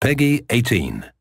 Peggy 18.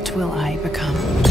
what will I become?